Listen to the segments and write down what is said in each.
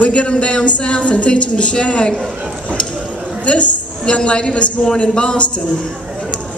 we get them down south and teach them to shag. This young lady was born in Boston,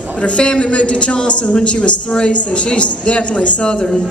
but her family moved to Charleston when she was three, so she's definitely Southern.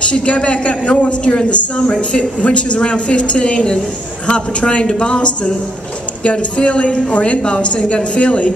She'd go back up north during the summer when she was around 15 and hop a train to Boston, go to Philly, or in Boston, go to Philly.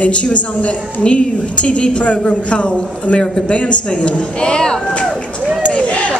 And she was on that new TV program called American Bandstand. Yeah.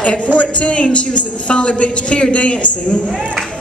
At 14, she was at the Folly Beach Pier dancing.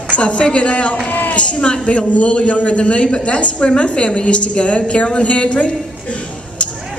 So I figured out she might be a little younger than me, but that's where my family used to go, Carolyn Hedrick.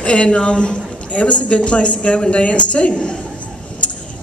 And um, it was a good place to go and dance too.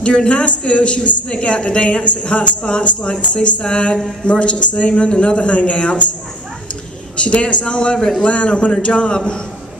During high school, she would sneak out to dance at hot spots like Seaside, Merchant Seaman, and other hangouts. She danced all over Atlanta when her job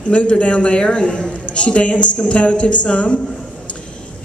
moved her down there, and she danced competitive some.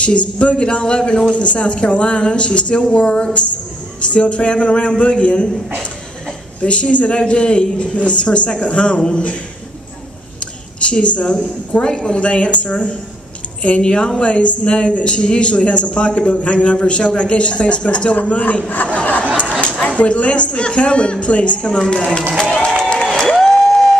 She's boogied all over North and South Carolina. She still works, still traveling around boogieing. But she's at OD, it's her second home. She's a great little dancer, and you always know that she usually has a pocketbook hanging over her shoulder. I guess she thinks she's going to steal her money. Would Leslie Cohen please come on down?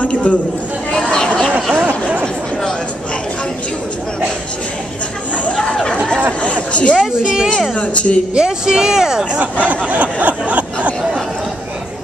Pocketbook? She's Yes, Jewish, she but she's is. not cheap. Yes, she is.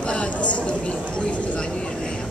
Uh, this is going to be brief because I need a nap.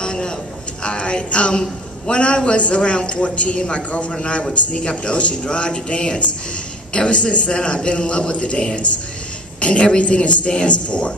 I know. I, um, when I was around 14, my girlfriend and I would sneak up to Ocean Drive to dance. Ever since then, I've been in love with the dance and everything it stands for.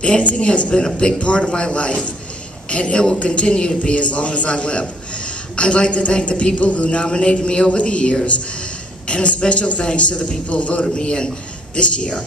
Dancing has been a big part of my life, and it will continue to be as long as I live. I'd like to thank the people who nominated me over the years, and a special thanks to the people who voted me in this year.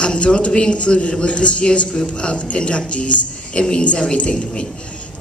I'm thrilled to be included with this year's group of inductees. It means everything to me.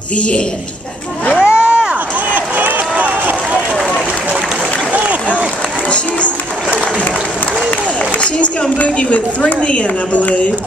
The end. Yeah. She's with three men, I believe.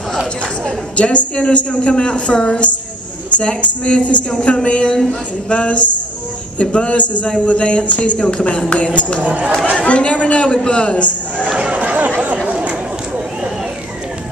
Joe Skinner's gonna come out first. Zach Smith is gonna come in, and Buzz. If Buzz is able to dance, he's gonna come out and dance with him. We never know with Buzz.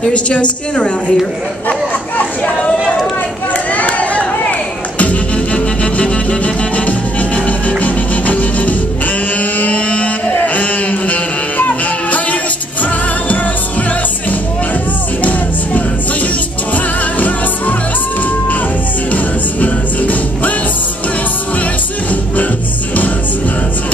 Here's Joe Skinner out here.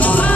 Oh.